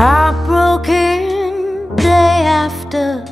Heartbroken day after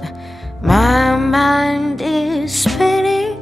my mind is spinning,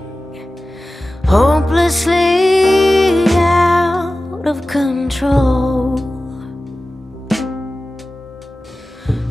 hopelessly out of control.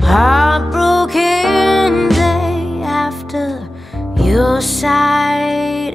Heartbroken day after your side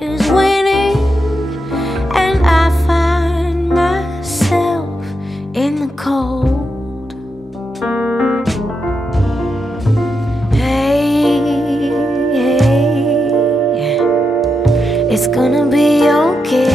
be okay.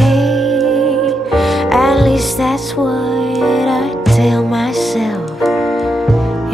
At least that's what I tell myself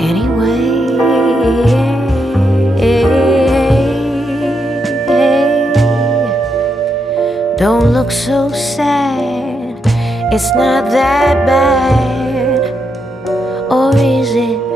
anyway. Don't look so sad, it's not that bad. Or is it?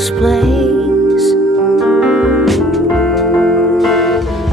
This place.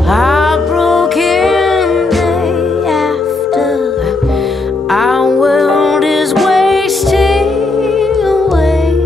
Heartbroken day after our world is wasting away,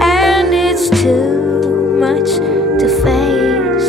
and it's too much to face.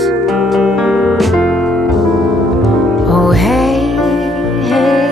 Oh, hey, hey,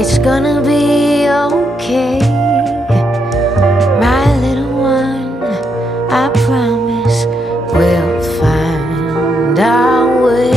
it's gonna be I promise we'll find our way.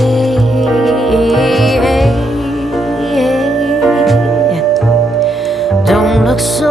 Don't look so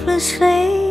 hopelessly